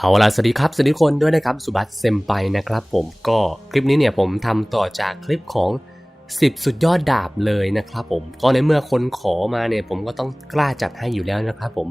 เอาล่ะสวัสดีครับ สวัสดีคนด้วยนะครับ สุบัตเซมไปนะครับผมก็คลิปนี้เนี่ยผมทำต่อจากคลิปของ 10 สุดยอดดาบเลยนะครับผมก็ในเมื่อคนขอมาเนี่ยผมก็ต้องกล้าจัดให้อยู่แล้วนะครับผม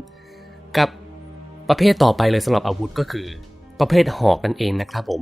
กับประเภทต่อไปเลยสำหรับอาวุธก็คือ ประเภทหอกนั่นเองนะครับผม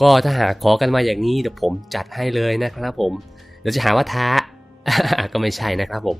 ก็ถ้าหากขอกันมาอย่างนี้เดี๋ยวผมจัดให้เลยนะครับผมเดี๋ยวจะหาว่าท้าก็ไม่ใช่นะครับผม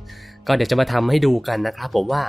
ก็เดี๋ยวจะมาทำให้ดูกันนะครับผมว่า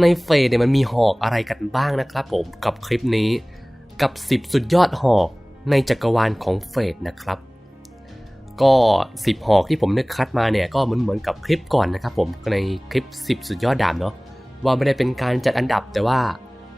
ในเฟสเนี่ยมันมีหอกอะไรกันบ้างนะครับผมกับคลิปนี้กับ 10 สุดยอดหอกในจักรวาลของเฟสนะครับ ก็ 10 หอกที่ผมได้คัดมาเนี่ยก็เหมือนเหมือนกับคลิปก่อนนะครับผมในคลิป 10 สุดยอดดาบเนาะว่าไม่ได้เป็นการจัดอันดับแต่ว่า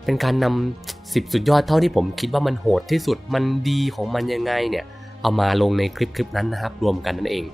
เป็นการนำ10 สุดยอดเท่าที่ผมคิดว่ามันโหดที่สุดมันดีของมันยังไงเนี่ยเอามาลงในคลิปคลิปนั้นนะครับ รวมกันนั่นเอง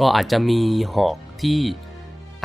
ก็อาจจะมีหอกที่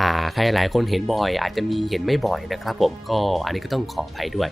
อ่าใครหลายคนเห็นบ่อย อาจจะมีเห็นไม่บ่อยนะครับ ผมก็อันนี้ก็ต้องขออภัยด้วย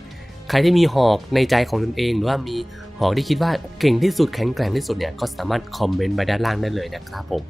ใครที่มีหอกในใจของตนเองหรือว่ามีหอกที่คิดว่าเก่งที่สุดแข็งแกร่งที่สุดเนี่ยก็สามารถคอมเมนต์ไว้ด้านล่างได้เลยนะครับผม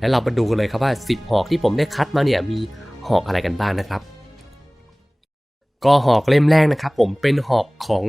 แล้วเรามาดูกันเลยครับว่า 10 หอกที่ผมได้คัดมาเนี่ยมีหอกอะไรกันบ้างนะครับ ก็หอกเล่มแรกนะครับ ผมเป็นหอกของ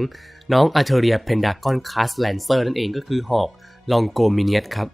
น้องอาเทเรียเพนดากอนคาสแลนเซอร์นั่นเองก็คือหอกลองโกมิเนียสครับ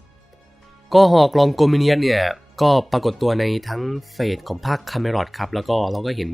ก็หอกลองโกมิเนียสเนี่ย ก็ปรากฏตัวในทั้งเฟสของภาคคาเมรอดครับ แล้วก็เราก็เห็น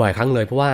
บ่อยๆครั้งเลย เพราะว่า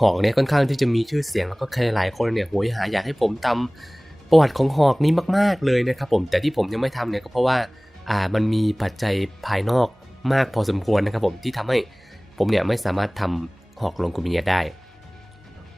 หอกเนี่ยค่อนข้างที่จะมีชื่อเสียงแล้วก็ใครหลายคนเนี่ยโหยหาอยากให้ผมทำประวัติของหอกนี้มากๆเลยนะครับผมแต่ที่ผมยังไม่ทำเนี่ยก็เพราะว่าอ่ามันมีปัจจัยภายนอกมากพอสมควรนะครับผมที่ทำให้ผมเนี่ยไม่สามารถทำหอกลองโกมิเนียได้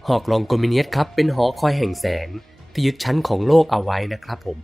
หอกลองโกมิเนียครับเป็นหอคอยแห่งแสงที่ยึดชั้นของโลกเอาไว้นะครับผม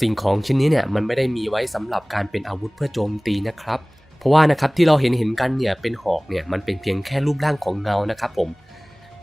สิ่งของชิ้นนี้เนี่ยมันไม่ได้มีไว้สำหรับการเป็นอาวุธเพื่อโจมตีนะครับ เพราะว่านะครับที่เราเห็นเห็นกันเนี่ยเป็นหอกเนี่ยมันเป็นเพียงแค่รูปร่างของเงานะครับผม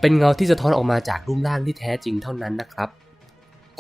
เป็นเงาที่สะท้อนออกมาจากรูปร่างที่แท้จริงเท่านั้นนะครับ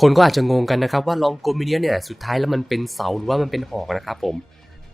คนก็อาจจะงงกันนะครับว่าลองโกมิเนียเนี่ยสุดท้ายแล้วมันเป็นเสาหรือว่ามันเป็นหอกนะครับผม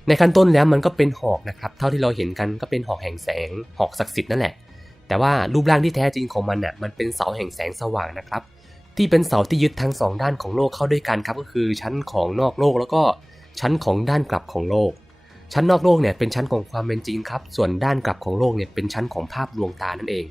ในขั้นต้นแล้วมันก็เป็นหอกนะครับเท่าที่เราเห็นกันก็เป็นหอกแห่งแสงหอกศักดิ์สิทธิ์นั่นแหละ แต่ว่ารูปร่างที่แท้จริงของมันน่ะมันเป็นเสาแห่งแสงสว่างนะครับ ที่เป็นเสาที่ยึดทั้งสองด้านของโลกเข้าด้วยกันครับก็คือชั้นของนอกโลกแล้วก็ชั้นของด้านกลับของโลก ชั้นนอกโลกเนี่ยเป็นชั้นของความเป็นจริงครับ ส่วนด้านกลับของโลกเนี่ยเป็นชั้นของภาพลวงตานั่นเอง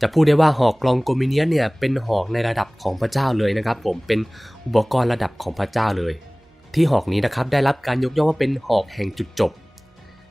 จะพูดได้ว่าหอกกลองโกมิเนียเนี่ยเป็นหอกในระดับของพระเจ้าเลยนะครับ ผมเป็นอุปกรณ์ระดับของพระเจ้าเลย ที่หอกนี้นะครับได้รับการยกย่องว่าเป็นหอกแห่งจุดจบ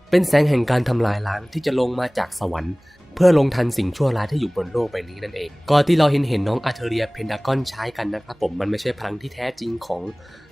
เป็นแสงแห่งการทำลายล้างที่จะลงมาจากสวรรค์ เพื่อลงทันสิ่งชั่วร้ายที่อยู่บนโลกใบนี้นั่นเองก็ที่เราเห็นเห็นน้องอาเทเรียเพนดากอนใช้กันนะครับผมมันไม่ใช่พลังที่แท้จริงของ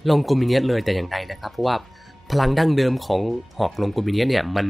ลองโกมิเนียสเลยแต่อย่างใดนะครับ เพราะว่าพลังดั้งเดิมของหอกลองโกมิเนียสเนี่ยมัน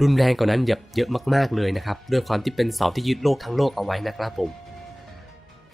รุนแรงกว่านั้นเยอะมากๆเลยนะครับด้วยความที่เป็นเสาที่ยึดโลกทั้งโลกเอาไว้นะครับผม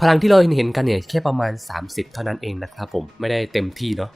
พลังที่เราเห็นเห็นกันเนี่ยแค่ประมาณ 30 เท่านั้นเองนะครับผมไม่ได้เต็มที่เนาะ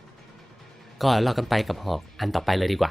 ก็เรากันไปกับหอกอันต่อไปเลยดีกว่า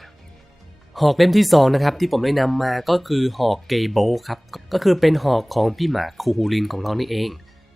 หอกเล่มที่2นะครับที่ผมได้นำมาก็คือหอกเกโบครับก็คือเป็นหอกของพี่หมาคูฮูลินของเรานี่เอง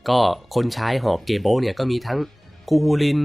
ก็คนใช้หอกเกโบเนี่ยก็มีทั้งคูฮูลิน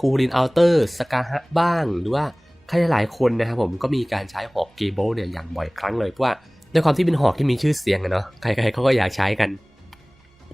คูฮูลินอัลเตอร์สกาฮะบ้างหรือว่าใครหลายคนนะครับผมก็มีการใช้หอกเกโบเนี่ยอย่างบ่อยครั้งเลยเพราะว่าด้วยความที่เป็นหอกที่มีชื่อเสียงอะเนาะใครๆเขาก็อยากใช้กัน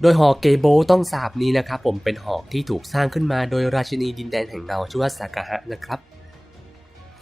โดยหอกเกโบต้องสาบนี้นะครับผมเป็นหอกที่ถูกสร้างขึ้นมาโดยราชินีดินแดนแห่งเงาชื่อว่าสากาฮะนะครับ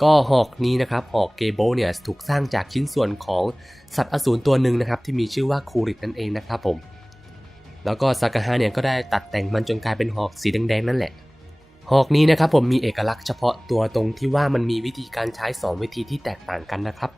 ก็หอกนี้นะครับหอกเกโบเนี่ยถูกสร้างจากชิ้นส่วนของสัตว์อสูรตัวหนึ่งนะครับที่มีชื่อว่าคูริตนั่นเองนะครับผม แล้วก็ซากาฮะเนี่ยก็ได้ตัดแต่งมันจนกลายเป็นหอกสีแดงๆนั่นแหละ หอกนี้นะครับผมมีเอกลักษณ์เฉพาะตัวตรงที่ว่ามันมีวิธีการใช้ 2 วิธีที่แตกต่างกันนะครับ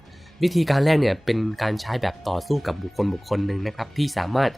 วิธีการแรกเนี่ยเป็นการใช้แบบต่อสู้กับบุคคลบุคคลหนึ่งนะครับที่สามารถ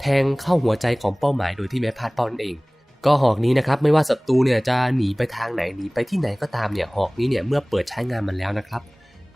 แทงเข้าหัวใจของเป้าหมายโดยที่ไม่พลาดเป้านั่นเอง ก็หอกนี้นะครับไม่ว่าศัตรูเนี่ยจะหนีไปทางไหนหนีไปที่ไหนก็ตามเนี่ยหอกนี้เนี่ยเมื่อเปิดใช้งานมันแล้วนะครับ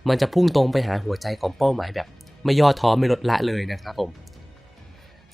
มันจะพุ่งตรงไปหาหัวใจของเป้าหมายแบบ ไม่ย่อท้อไม่ลดละเลยนะครับผม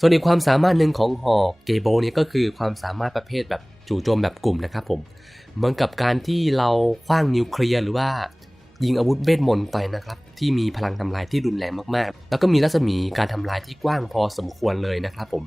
ส่วนอีกความสามารถหนึ่งของหอกเกโบเนี่ยก็คือความสามารถประเภทแบบจู่โจมแบบกลุ่มนะครับผมเหมือนกับการที่เราคว้างนิวเคลียร์หรือว่ายิงอาวุธเวทมนต์ไปนะครับที่มีพลังทำลายที่รุนแรงมากๆ แล้วก็มีรัศมีการทำลายที่กว้างพอสมควรเลยนะครับผม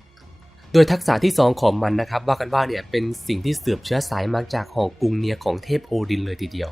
โดยทักษะที่ 2 ของมันนะครับ ว่ากันว่าเนี่ยเป็นสิ่งที่สืบเชื้อสายมาจากหอกกรุงเนียของเทพโอดินเลยทีเดียว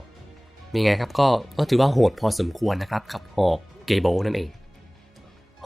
เป็นไงครับก็ก็ถือว่าโหดพอสมควรนะครับกับหอกเกโบนั่นเอง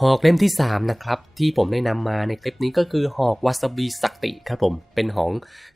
หอกเล่มที่ 3 นะครับ ที่ผมได้นำมาในคลิปนี้ก็คือหอกวาซาบิสักติครับผมเป็นของ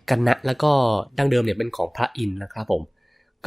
กันนะแล้วก็ดั้งเดิมเนี่ยเป็นของพระอินทร์นะครับผม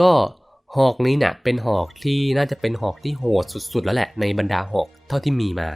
ก็หอกนี้เนี่ยเป็นหอกที่น่าจะเป็นหอกที่โหดสุดๆ แล้วแหละในบรรดาหอกเท่าที่มีมา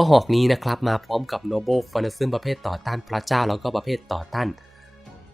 ก็หอกนี้นะครับมาพร้อมกับโนโบฟานาซึมประเภทต่อต้านพระเจ้าแล้วก็ประเภทต่อต้าน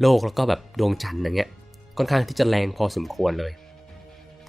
โลกแล้วก็แบบดวงจันทร์อย่างเงี้ยค่อนข้างที่จะแรงพอสมควรเลย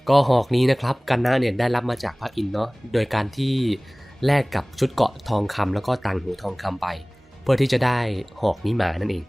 ก็หอกนี้นะครับกันนะเนี่ยได้รับมาจากพระอินเนาะโดยการที่แลกกับชุดเกาะทองคำแล้วก็ต่างหูทองคำไป เพื่อที่จะได้หอกนี้มานั่นเอง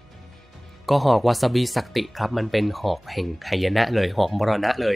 ก็หอกวาซาบิสักติครับมันเป็นหอกแห่งไหยนะเลยหอกมรณะเลย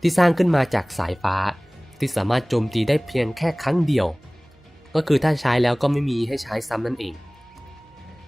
ที่สร้างขึ้นมาจากสายฟ้า ที่สามารถโจมตีได้เพียงแค่ครั้งเดียว ก็คือถ้าใช้แล้วก็ไม่มีให้ใช้ซ้ำนั่นเอง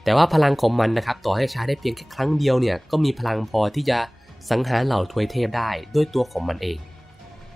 แต่ว่าพลังของมันนะครับต่อให้ใช้ได้เพียงแค่ครั้งเดียวเนี่ยก็มีพลังพอที่จะสังหารเหล่าทวยเทพได้ด้วยตัวของมันเอง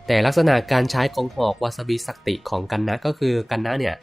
แต่ลักษณะการใช้ของหอกวาซาบิสักติของกันนะก็คือกันนะเนี่ย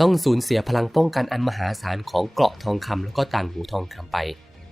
ต้องสูญเสียพลังป้องกันอันมหาศาลของเกราะทองคำแล้วก็ต่างหูทองคำไป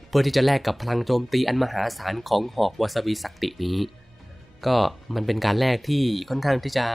เพื่อที่จะแลกกับพลังโจมตีอันมหาศาลของหอกวาซาบิสักตินี้ ก็มันเป็นการแลกที่ค่อนข้างที่จะ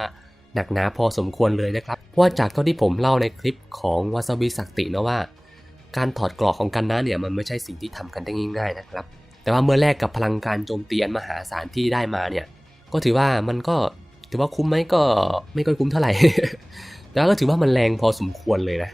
หนักหนาพอสมควรเลยนะครับเพราะว่าจากเท่าที่ผมเล่าในคลิปของวาซาบิสักตินะว่า การถอดกรอกของกันนะเนี่ยมันไม่ใช่สิ่งที่ทำกันได้ง่ายๆนะครับ แต่ว่าเมื่อแลกกับพลังการโจมตีอันมหาศาลที่ได้มาเนี่ย ก็ถือว่ามันก็ถือว่าคุ้มไหมก็ไม่ค่อยคุ้มเท่าไหร่ แต่ว่าก็ถือว่ามันแรงพอสมควรเลยนะ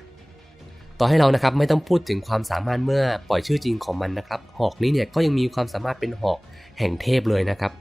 ต่อให้เรานะครับไม่ต้องพูดถึงความสามารถเมื่อปล่อยชื่อจริงของมันนะครับ หอกนี้เนี่ยก็ยังมีความสามารถเป็นหอกแห่งเทพเลยนะครับ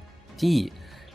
ที่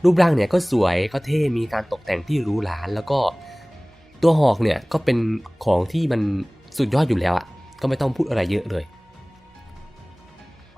รูปร่างเนี่ยก็สวยก็เท่มีการตกแต่งที่หรูหราแล้วก็ตัวหอกเนี่ยก็เป็นของที่มันสุดยอดอยู่แล้วอะ่ะก็ไม่ต้องพูดอะไรเยอะเลย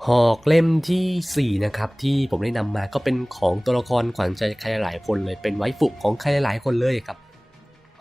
หอกเล่มทีสี่4 นะครับ ที่ผมได้นำมาก็เป็นของตัวละครขวัญใจใครหลายคนเลยเป็นไว้ฝึกของใครหลายคนเลยครับ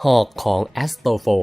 หอกของ a s t o p h o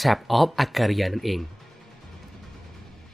Trap of a g a r i a นั่นเอง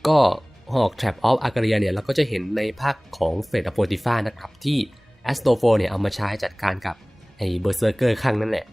ก็หอก Trap of a g a r i a เนี่ยเราก็จะเห็นในภาคของ f a t e of Fortifa นะครับที่ a s t o p h o เนี่ยเอามาใช้จัดการกับไอ้เบอร์เซอร์เกอร์ข้างนั่นแหละ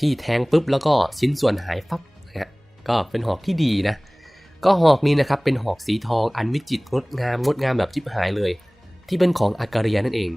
ที่แทงปุ๊บแล้วก็ชิ้นส่วนหายฟับนะฮะก็เป็นหอกที่ดีนะ ก็หอกนี้นะครับเป็นหอกสีทองอันวิจิตรงดงามงดงามแบบชิบหายเลย ที่เป็นของอากาเรียนั่นเอง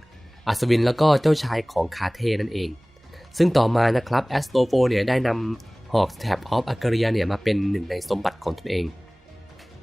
อัศวินแล้วก็เจ้าชายของคาเทนั่นเอง ซึ่งต่อมานะครับแอสโตโฟเนี่ยได้นำหอกแท็บออฟอากาเรียเนี่ยมาเป็นหนึ่งในสมบัติของตนเอง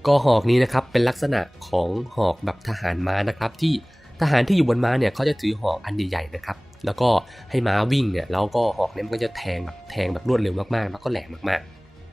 ก็หอกนี้นะครับเป็นลักษณะของหอกแบบทหารม้านะครับที่ ทหารที่อยู่บนม้าเนี่ยเขาจะถือหอกอันใหญ่ๆนะครับ แล้วก็ให้ม้าวิ่งเนี่ยแล้วก็หอกเนี่ยมันก็จะแทงแบบแทงแบบรวดเร็วมากๆ แล้วก็แหลมมาก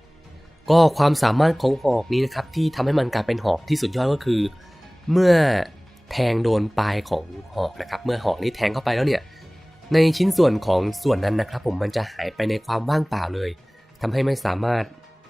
ๆ ก็ความสามารถของหอกนี้นะครับที่ทำให้มันกลายเป็นหอกที่สุดยอดก็คือ เมื่อแทงโดนปลายของหอกนะครับ เมื่อหอกนี้แทงเข้าไปแล้วเนี่ยในชิ้นส่วนของส่วนนั้นนะครับ ผมมันจะหายไปในความว่างเปล่าเลยทำให้ไม่สามารถ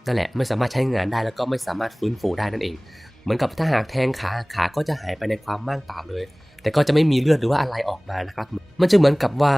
นั่นแหละไม่สามารถใช้งานได้แล้วก็ไม่สามารถฟื้นฟูได้นั่นเอง เหมือนกับถ้าหากแทงขาขาก็จะหายไปในความว่างเปล่าเลย แต่ก็จะไม่มีเลือดหรือว่าอะไรออกมานะครับ มันจะเหมือนกับว่า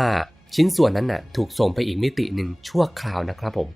ชิ้นส่วนนั้นน่ะถูกส่งไปอีกมิติหนึ่งชั่วคราวนะครับผม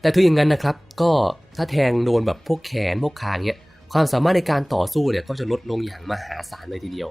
แต่ถึงอย่างนั้นนะครับ ก็ถ้าแทงโดนแบบพวกแขนพวกขาเงี้ยความสามารถในการต่อสู้เนี่ยก็จะลดลงอย่างมหาศาลเลยทีเดียว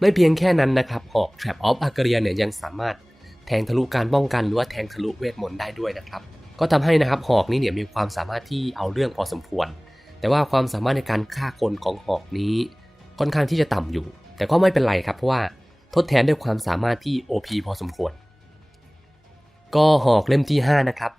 ไม่เพียงแค่นั้นนะครับหอก Trap of a g a r i a เนี่ยยังสามารถแทงทะลุการป้องกันหรือว่าแทงทะลุเวทมนต์ได้ด้วยนะครับ ก็ทำให้นะครับหอกนี้เนี่ยมีความสามารถที่เอาเรื่องพอสมควร แต่ว่าความสามารถในการฆ่าคนของหอกนี้ ค่อนข้างที่จะต่ำอยู่ แต่ก็ไม่เป็นไรครับเพราะว่าทดแทนด้วยความสามารถที่ OP พอสมควร ก็หอกเล่มที่ 5 นะครับ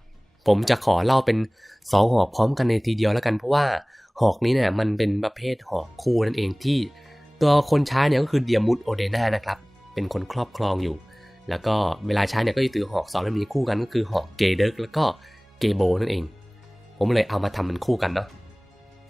ผมจะขอเล่าเป็น 2 หอกพร้อมกันในทีเดียวแล้วกันเพราะว่าหอกนี้เนี่ยมันเป็นประเภทหอกคู่นั่นเองที่ ตัวคนใช้เนี่ยก็คือเดียมุตโอเดนานะครับ เป็นคนครอบครองอยู่ แล้วก็เวลาใช้เนี่ยก็จะถือหอกสองเล่มนี้คู่กันก็คือหอกเกเดิร์กแล้วก็เกโบนั่นเอง ผมเลยเอามาทำมันคู่กันเนาะ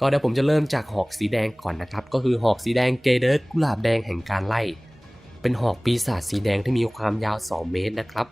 ก็เดี๋ยวผมจะเริ่มจากหอกสีแดงก่อนนะครับ ก็คือหอกสีแดงเกเดิร์กกุหลาบแดงแห่งการไล่ เป็นหอกปีศาจสีแดงที่มีความยาว 2 เมตรนะครับ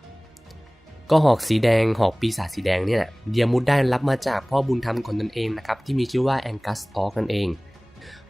ก็หอกสีแดงหอกปีศาจสีแดงเนี่ยเดียมุดได้รับมาจากพ่อบุญธรรมของตนเองนะครับที่มีชื่อว่าแองกัสออกนั่นเอง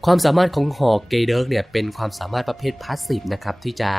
ความสามารถของหอกเกเดิร์กเนี่ยเป็นความสามารถประเภทพาสซีฟนะครับที่จะ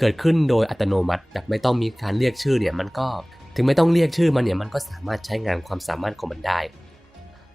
เกิดขึ้นโดยอัตโนมัติแบบไม่ต้องมีการเรียกชื่อเนี่ยมันก็ถึงไม่ต้องเรียกชื่อมันเนี่ยมันก็สามารถใช้งานความสามารถของมันได้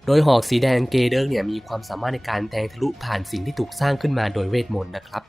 โดยหอกสีแดงเกเดิร์กเนี่ยมีความสามารถในการแทงทะลุผ่านสิ่งที่ถูกสร้างขึ้นมาโดยเวทมนต์นะครับ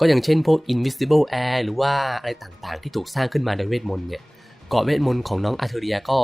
ก็อย่างเช่นพวก invisible air หรือว่าอะไรต่างๆ ที่ถูกสร้างขึ้นมาโดยเวทมนต์เนี่ยเกาะเวทมนต์ของน้องอารเทเรียก็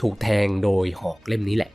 ถูกแทงโดยหอกเล่มนี้แหละ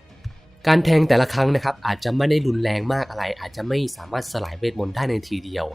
การแทงแต่ละครั้งนะครับอาจจะไม่ได้รุนแรงมากอะไร อาจจะไม่สามารถสลายเวทมนต์ได้ในทีเดียว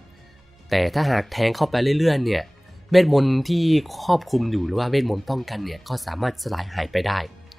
แต่ถ้าหากแทงเข้าไปเรื่อยๆเนี่ยเวทมนต์ที่ครอบคลุมอยู่หรือว่าเวทมนต์ป้องกันเนี่ยก็สามารถสลายหายไปได้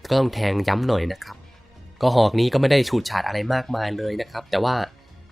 ก็ต้องแทงย้ำหน่อยนะครับ ก็หอกนี้ก็ไม่ได้ฉูดฉาดอะไรมากมายเลยนะครับ แต่ว่า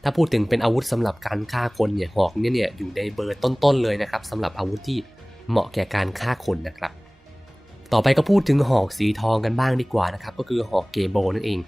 ถ้าพูดถึงเป็นอาวุธสำหรับการฆ่าคนเนี่ยหอกเนี่ยเนี่ยอยู่ในเบอร์ต้นๆเลยนะครับสำหรับอาวุธที่เหมาะแก่การฆ่าคนนะครับ ต่อไปก็พูดถึงหอกสีทองกันบ้างดีกว่านะครับ ก็คือหอกเกโบนั่นเอง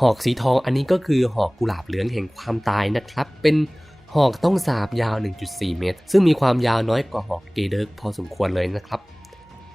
หอกสีทองอันนี้ก็คือหอกกุหลาบเหลืองแห่งความตายนะครับ เป็นหอกต้องสาบยาว 1.4 เมตร ซึ่งมีความยาวน้อยกว่าหอกเกเดิร์กพอสมควรเลยนะครับ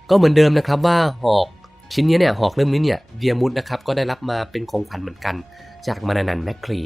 ก็เหมือนเดิมนะครับว่าหอก ชิ้นนี้เนี่ยหอกเล่มนี้เนี่ยเดียมุดนะครับก็ได้รับมาเป็นของขวัญเหมือนกัน จากมานานันแมคครี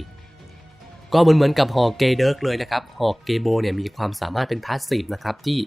ก็เหมือนเหมือนกับหอกเกเดิร์กเลยนะครับหอกเกโบเนี่ยมีความสามารถเป็นพาสซีฟนะครับที่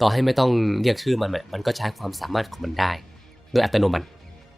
ต่อให้ไม่ต้องเรียกชื่อมันมันก็ใช้ความสามารถของมันได้ โดยอัตโนมัติ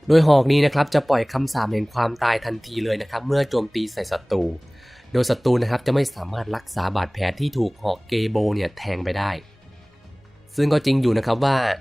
โดยหอกนี้นะครับจะปล่อยคำสาปแห่งความตายทันทีเลยนะครับเมื่อโจมตีใส่ศัตรู โดยศัตรูนะครับจะไม่สามารถรักษาบาดแผลที่ถูกหอกเกโบเนี่ยแทงไปได้ ซึ่งก็จริงอยู่นะครับว่าอ่า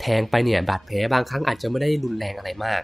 แทงไปเนี่ยบาดแผลบางครั้งอาจจะไม่ได้รุนแรงอะไรมาก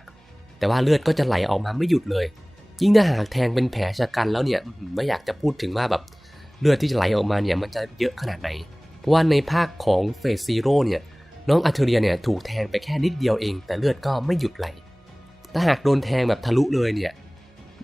แต่ว่าเลือดก็จะไหลออกมาไม่หยุดเลย ยิ่งถ้าหากแทงเป็นแผลชะกันแล้วเนี่ยไม่อยากจะพูดถึงว่าแบบเลือดที่จะไหลออกมาเนี่ยมันจะเยอะขนาดไหน เพราะว่าในภาคของเฟสซีโร่เนี่ยน้องอัเทเรียเนี่ยถูกแทงไปแค่นิดเดียวเอง แต่เลือดก็ไม่หยุดไหล ถ้าหากโดนแทงแบบทะลุเลยเนี่ย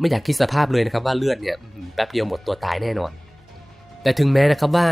ไม่อยากคิดสภาพเลยนะครับว่าเลือดเนี่ยแป๊บเดียวหมดตัวตายแน่นอน แต่ถึงแม้นะครับว่า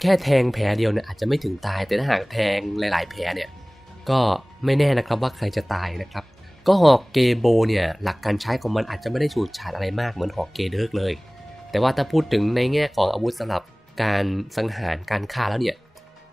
แค่แทงแผลเดียวเนี่ยอาจจะไม่ถึงตาย แต่ถ้าหากแทงหลาย ๆ แผลเนี่ยก็ไม่แน่นะครับว่าใครจะตายนะครับ ก็หอกเกโบเนี่ยหลักการใช้ของมันอาจจะไม่ได้ฉูดฉาดอะไรมากเหมือนหอกเกเดิร์กเลย แต่ว่าถ้าพูดถึงในแง่ของอาวุธสำหรับการสังหารการฆ่าแล้วเนี่ย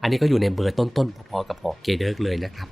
อันนี้ก็อยู่ในเบอร์ต้นๆพอๆกับหอกเกเดิร์กเลยนะครับ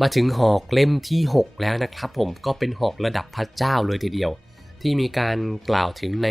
มาถึงหอกเล่มที่ 6 แล้วนะครับ ผมก็เป็นหอกระดับพระเจ้าเลยทีเดียว ที่มีการกล่าวถึงใน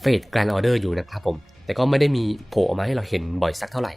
เฟดแกรนออเดอร์อยู่นะครับผม แต่ก็ไม่ได้มีโผล่ออกมาให้เราเห็นบ่อยสักเท่าไหร่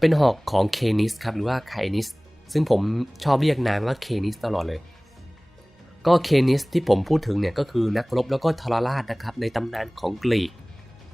เป็นหอกของเคนิสครับหรือว่าไคนิสซึ่งผมชอบเรียกนางว่าเคนิสตลอดเลย ก็เคนิสที่ผมพูดถึงเนี่ยก็คือนักรบแล้วก็ทรราชนะครับในตำนานของกรีก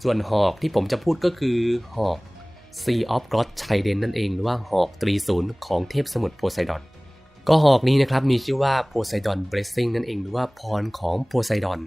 ส่วนหอกที่ผมจะพูดก็คือหอก Sea of God Trident นั่นเองหรือว่าหอกตรีศูนย์ของเทพสมุทรโพไซดอน ก็หอกนี้นะครับมีชื่อว่าโพไซดอนเบรสซิ่งนั่นเองหรือว่าพรของโพไซดอน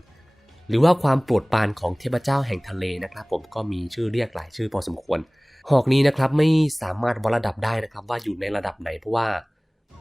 หรือว่าความโปรดปานของเทพเจ้าแห่งทะเลนะครับ ผมก็มีชื่อเรียกหลายชื่อพอสมควร หอกนี้นะครับไม่สามารถวัดระดับได้นะครับ ว่าอยู่ในระดับไหนเพราะว่า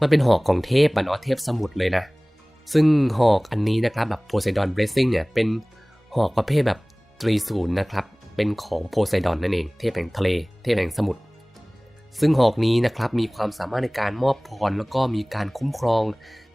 มันเป็นหอกของเทพอะเนาะเทพสมุทรเลยนะ ซึ่งหอกอันนี้นะครับแบบโพไซดอนเบรซิ่งเนี่ยเป็นหอกประเภทแบบตรีศูนย์นะครับเป็นของโพไซดอนนั่นเองเทพแห่งทะเล เทพแห่งสมุทรซึ่งหอกนี้นะครับมีความสามารถในการมอบพร แล้วก็มีการคุ้มครอง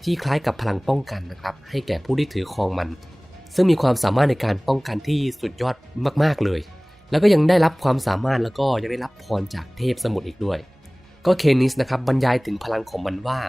ที่คล้ายกับพลังป้องกันนะครับให้แก่ผู้ที่ถือครองมัน ซึ่งมีความสามารถในการป้องกันที่สุดยอดมาก ๆ เลย แล้วก็ยังได้รับความสามารถแล้วก็ยังได้รับพรจากเทพสมุทรอีกด้วย ก็เคนิสนะครับบรรยายถึงพลังของมันว่า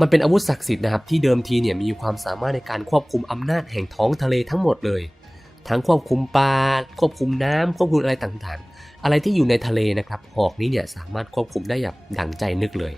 มันเป็นอาวุธศักดิ์สิทธิ์นะครับที่เดิมทีเนี่ยมีความสามารถในการควบคุมอำนาจแห่งท้องทะเลทั้งหมดเลย ทั้งควบคุมปลาควบคุมน้ำควบคุมอะไรต่างๆ อะไรที่อยู่ในทะเลนะครับหอกนี้เนี่ยสามารถควบคุมได้อย่างดั่งใจนึกเลย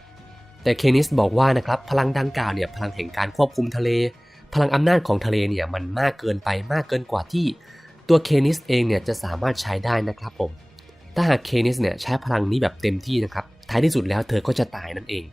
แต่เคนิสบอกว่านะครับพลังดังกล่าวเนี่ยพลังแห่งการควบคุมทะเล พลังอำนาจของทะเลเนี่ยมันมากเกินไปมากเกินกว่าที่ตัวเคนิสเองเนี่ยจะสามารถใช้ได้นะครับผม ถ้าหากเคนิสเนี่ยใช้พลังนี้แบบเต็มที่นะครับ ท้ายที่สุดแล้วเธอก็จะตายนั่นเอง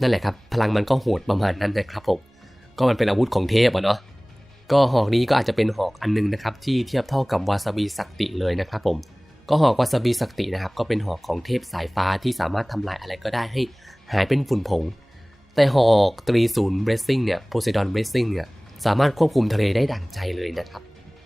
นั่นแหละครับ พลังมันก็โหดประมาณนั้นนะครับผม ก็มันเป็นอาวุธของเทพอะเนาะ ก็หอกนี้ก็อาจจะเป็นหอกอันนึงนะครับที่เทียบเท่ากับวาซาบิสักติเลยนะครับผม ก็หอกวาซาบิสักตินะครับก็เป็นหอกของเทพสายฟ้าที่สามารถทำลายอะไรก็ได้ให้หายเป็นฝุ่นผง แต่หอกตรีศูนย์เบรสซิ่งเนี่ยโพไซดอนเบรสซิ่งเนี่ยสามารถควบคุมทะเลได้ดั่งใจเลยนะครับ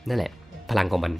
นั่นแหละ พลังของมัน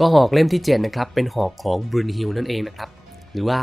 ก็หอกเล่มที่7นะครับเป็นหอกของบรูนฮิลนั่นเองนะครับ หรือว่า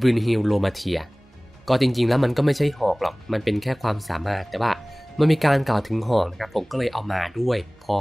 บรูนฮิลโลมาเทียก็จริงๆแล้วมันก็ไม่ใช่หอกหรอก มันเป็นแค่ความสามารถ แต่ว่ามันมีการกล่าวถึงหอกนะครับ ผมก็เลยเอามาด้วยพอ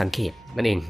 สังเกตนั่นเอง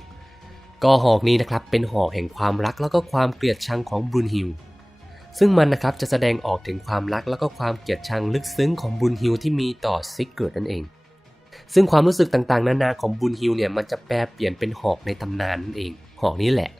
ก็หอกนี้นะครับเป็นหอกแห่งความรักแล้วก็ความเกลียดชังของบรูนฮิล ซึ่งมันนะครับจะแสดงออกถึงความรักแล้วก็ความเกลียดชังลึกซึ้งของบรูนฮิลที่มีต่อซิกเกิร์ตนั่นเอง ซึ่งความรู้สึกต่างๆ นานาของบุญฮิลเนี่ยมันจะแปลเปลี่ยนเป็นหอกในตำนานนั่นเอง หอกนี้แหละ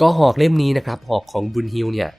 ก็หอกเล่มนี้นะครับหอกของบุญฮิลเนี่ย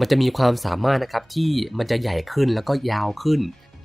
มันจะมีความสามารถนะครับที่มันจะใหญ่ขึ้นแล้วก็ยาวขึ้น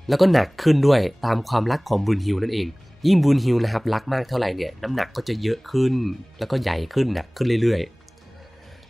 แล้วก็หนักขึ้นด้วยตามความรักของบุญฮิลนั่นเอง ยิ่งบุญฮิลนะครับรักมากเท่าไหร่เนี่ยน้ำหนักก็จะเยอะขึ้น แล้วก็ใหญ่ขึ้นหนักขึ้นเรื่อยๆ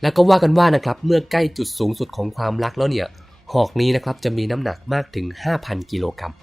แล้วก็ว่ากันว่านะครับเมื่อใกล้จุดสูงสุดของความรักแล้วเนี่ยหอกนี้นะครับจะมีน้ำหนักมากถึง 5,000 กิโลกรัม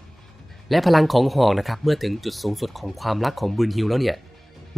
และพลังของหอกนะครับเมื่อถึงจุดสูงสุดของความรักของบุญฮิลแล้วเนี่ย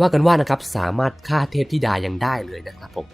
ว่ากันว่านะครับสามารถฆ่าเทพธิดายังได้เลยนะครับผม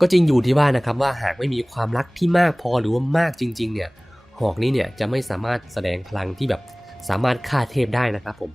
ก็จริงอยู่ที่ว่านะครับว่าหากไม่มีความรักที่มากพอหรือว่ามากจริงๆเนี่ยหอกนี้เนี่ยจะไม่สามารถแสดงพลังที่แบบสามารถฆ่าเทพได้นะครับผม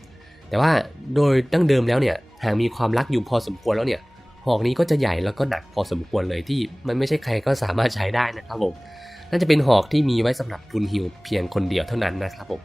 แต่ว่าโดยดั้งเดิมแล้วเนี่ยหากมีความรักอยู่พอสมควรแล้วเนี่ย หอกนี้ก็จะใหญ่แล้วก็หนักพอสมควรเลยที่มันไม่ใช่ใครก็สามารถใช้ได้นะครับผมน่าจะเป็นหอกที่มีไว้สำหรับทุนฮิวเพียงคนเดียวเท่านั้นนะครับผม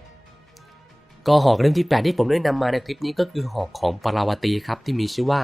ก็หอกเล่มที่ 8 ที่ผมได้นำมาในคลิปนี้ก็คือหอกของปราวตีครับที่มีชื่อว่า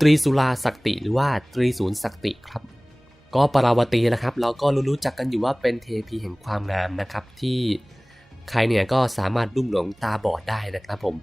ตรีสุราศักติหรือว่าตรีศูนย์ศักติครับก็ปราวตีนะครับเราก็รู้จักกันอยู่ว่าเป็นเทพีแห่งความงามนะครับที่ใครเนี่ยก็สามารถลุ่มหลงตาบอดได้นะครับผม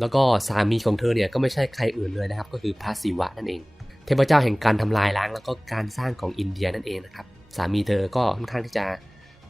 แล้วก็สามีของเธอเนี่ยก็ไม่ใช่ใครอื่นเลยนะครับ ก็คือพระศิวะนั่นเอง เทพเจ้าแห่งการทำลายล้างแล้วก็การสร้างของอินเดียนั่นเองนะครับ สามีเธอก็ค่อนข้างที่จะ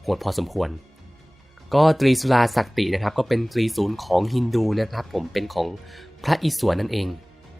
โหดพอสมควร ก็ตรีสุราศักตินะครับ ก็เป็นตรีศูนย์ของฮินดูนะครับ ผมเป็นของพระอิศวรนั่นเอง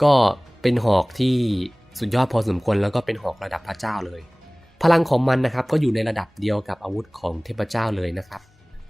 ก็เป็นหอกที่สุดยอดพอสมควรแล้วก็เป็นหอกระดับพระเจ้าเลย พลังของมันนะครับก็อยู่ในระดับเดียวกับอาวุธของเทพเจ้าเลยนะครับ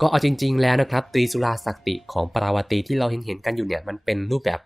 ก็เอาจริง ๆ แล้วนะครับตรีสุราศักติของปราวตีที่เราเห็นเห็นกันอยู่เนี่ยมันเป็นรูปแบบ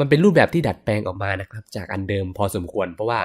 มันเป็นรูปแบบที่ดัดแปลงออกมานะครับ จากอันเดิมพอสมควร เพราะว่า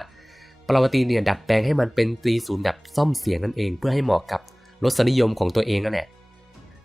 ปราวตีเนี่ยดัดแปลงให้มันเป็นตรีศูนย์แบบซ่อมเสียงนั่นเอง เพื่อให้เหมาะกับรสนิยมของตัวเองนั่นแหละ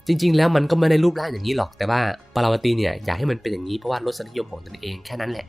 จริง ๆ แล้วมันก็ไม่ได้รูปร่างอย่างนี้หรอก แต่ว่าปราวตีเนี่ยอยากให้มันเป็นอย่างนี้เพราะว่ารสนิยมของตนเองแค่นั้นแหละ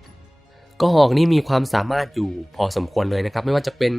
ก็หอกนี้มีความสามารถอยู่พอสมควรเลยนะครับ ไม่ว่าจะเป็น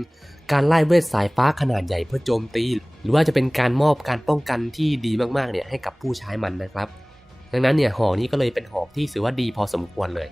การไล่เวทสายฟ้าขนาดใหญ่เพื่อโจมตี หรือว่าจะเป็นการมอบการป้องกันที่ดีมากๆเนี่ยให้กับผู้ใช้มันนะครับ ดังนั้นเนี่ยหอกนี้ก็เลยเป็นหอกที่ถือว่าดีพอสมควรเลย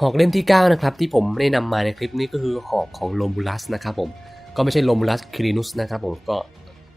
หอกเล่มที่9นะครับที่ผมได้นำมาในคลิปนี้ก็คือหอกของโลมูลัสนะครับผมก็ไม่ใช่โลมูลัสครินุสนะครับผมก็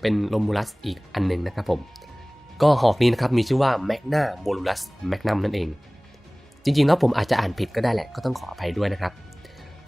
เป็นโลมูลัสอีกอันหนึ่งนะครับผมก็หอกนี้นะครับมีชื่อว่าแมกนาโบลูลัสแมกนัมนั่นเอง จริงๆแล้วผมอาจจะอ่านผิดก็ได้แหละก็ต้องขออภัยด้วยนะครับ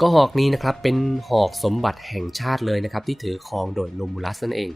ก็หอกนี้นะครับเป็นหอกสมบัติแห่งชาติเลยนะครับที่ถือครองโดยโลมูลัสนั่นเอง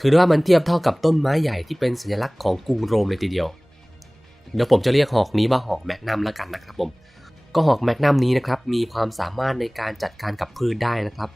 ถือได้ว่ามันเทียบเท่ากับต้นไม้ใหญ่ที่เป็นสัญลักษณ์ของกรุงโรมเลยทีเดียว เดี๋ยวผมจะเรียกหอกนี้ว่าหอกแมกนัมแล้วกันนะครับผมก็หอกแมกนัมนี้นะครับมีความสามารถในการจัดการกับพืชได้นะครับ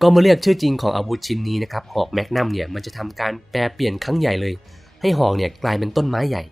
ก็เมื่อเรียกชื่อจริงของอาวุธชิ้นนี้นะครับหอกแมกนัมเนี่ยมันจะทำการแปลเปลี่ยนครั้งใหญ่เลย ให้หอกเนี่ยกลายเป็นต้นไม้ใหญ่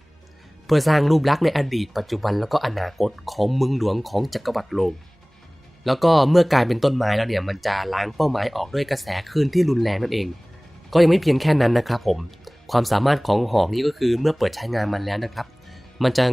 พื่อสร้างรูปลักษณ์ในอดีตปัจจุบันแล้วก็อนาคตของเมืองหลวงของจักรวรรดิโรมแล้วก็เมื่อกลายเป็นต้นไม้แล้วเนี่ยมันจะล้างเป้าหมายออกด้วยกระแสคลื่นที่รุนแรงนั่นเอง ก็ยังไม่เพียงแค่นั้นนะครับผม ความสามารถของหอกนี้ก็คือเมื่อเปิดใช้งานมันแล้วนะครับ มันจะ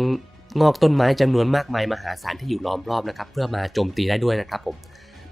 งอกต้นไม้จำนวนมากมายมหาศาลที่อยู่ล้อมรอบนะครับเพื่อมาโจมตีได้ด้วยนะครับผม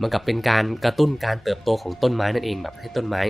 มันกับเป็นการกระตุ้นการเติบโตของต้นไม้นั่นเองแบบให้ต้นไม้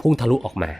พุ่งทะลุออกมา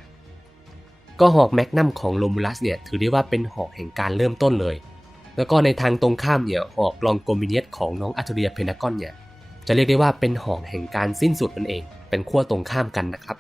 ก็หอกแมกนัมของโลมูลัสเนี่ยถือได้ว่าเป็นหอกแห่งการเริ่มต้นเลย แล้วก็ในทางตรงข้ามเนี่ยหอกลองโกมิเนียสของน้องอัตเรียเพนากอนเนี่ยจะเรียกได้ว่าเป็นหอกแห่งการสิ้นสุดนั่นเอง เป็นขั้วตรงข้ามกันนะครับ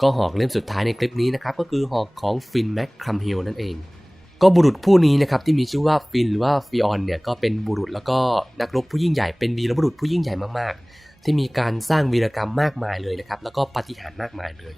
ก็หอกเล่มสุดท้ายในคลิปนี้นะครับก็คือหอกของฟินแม็กคัมฮิลนั่นเองก็บุรุษผู้นี้นะครับที่มีชื่อว่าฟินหรือว่าฟิออนเนี่ยก็เป็นบุรุษแล้วก็นักรบผู้ยิ่งใหญ่เป็นวีรบุรุษผู้ยิ่งใหญ่มากๆ ที่มีการสร้างวีรกรรมมากมายเลยนะครับแล้วก็ปฏิหารมากมายเลย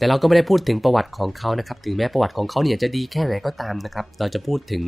แต่เราก็ไม่ได้พูดถึงประวัติของเขานะครับ ถึงแม้ประวัติของเขาเนี่ยจะดีแค่ไหนก็ตามนะครับ เราจะพูดถึง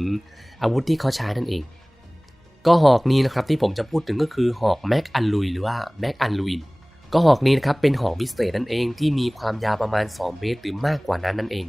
อาวุธที่เขาใช้นั่นเอง ก็หอกนี้นะครับที่ผมจะพูดถึงก็คือหอกแม็กอันลุยหรือว่าแม็กอันลุยนก็หอกนี้นะครับเป็นหอกพิเศษนั่นเองที่มีความยาวประมาณ 2 เมตรหรือมากกว่านั้นนั่นเอง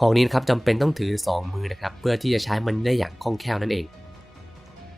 หอกนี้นะครับจำเป็นต้องถือ 2 มือนะครับเพื่อที่จะใช้มันได้อย่างคล่องแคล่วนั่นเอง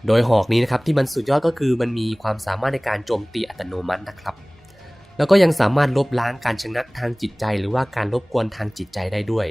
โดยหอกนี้นะครับที่มันสุดยอดก็คือมันมีความสามารถในการโจมตีอัตโนมัตินะครับ แล้วก็ยังสามารถลบล้างการชะงักทางจิตใจ หรือว่าการรบกวนทางจิตใจได้ด้วย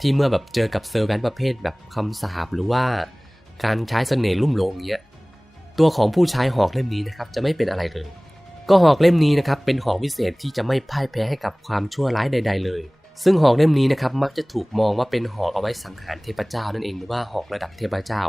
ที่เมื่อแบบเจอกับเซอร์แวนประเภทแบบคำสาปหรือว่าการใช้เสน่ห์ลุ่มหลงอย่างเงี้ยตัวของผู้ใช้หอกเล่มนี้นะครับจะไม่เป็นอะไรเลย ก็หอกเล่มนี้นะครับเป็นหอกวิเศษที่จะไม่พ่ายแพ้ให้กับความชั่วร้ายใด ๆ เลย ซึ่งหอกเล่มนี้นะครับมักจะถูกมองว่าเป็นหอกเอาไว้สังหารเทพเจ้านั่นเองหรือว่าหอกระดับเทพเจ้า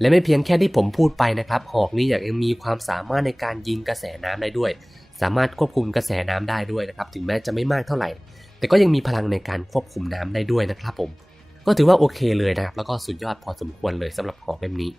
และไม่เพียงแค่ที่ผมพูดไปนะครับ หอกนี้ยังมีความสามารถในการยิงกระแสน้ำได้ด้วย สามารถควบคุมกระแสน้ำได้ด้วยนะครับ ถึงแม้จะไม่มากเท่าไหร่ แต่ก็ยังมีพลังในการควบคุมน้ำได้ด้วยนะครับผม ก็ถือว่าโอเคเลยนะครับ แล้วก็สุดยอดพอสมควรเลยสำหรับหอกเล่มนี้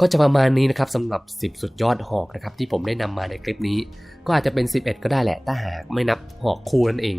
ก็จะประมาณนี้นะครับสำหรับ 10 สุดยอดหอกนะครับที่ผมได้นำมาในคลิปนี้ ก็อาจจะเป็น 11 ก็ได้แหละ ถ้าหากไม่นับหอกคู่นั่นเอง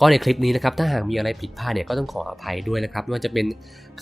ก็ในคลิปนี้นะครับถ้าหากมีอะไรผิดพลาดเนี่ยก็ต้องขออภัยด้วยนะครับไม่ว่าจะเป็น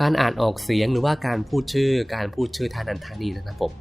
การอ่านออกเสียงหรือว่าการพูดชื่อ การพูดชื่อทานันทานีนะครับผม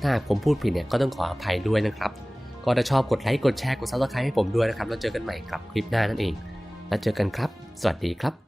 ถ้าหากผมพูดผิดเนี่ยก็ต้องขออภัยด้วยนะครับก็ถ้าชอบกดไลค์กดแชร์กดซับสไครต์ให้ผมด้วยนะครับแล้วเจอกันใหม่กับคลิปหน้านั่นเอง แล้วเจอกันครับ สวัสดีครับ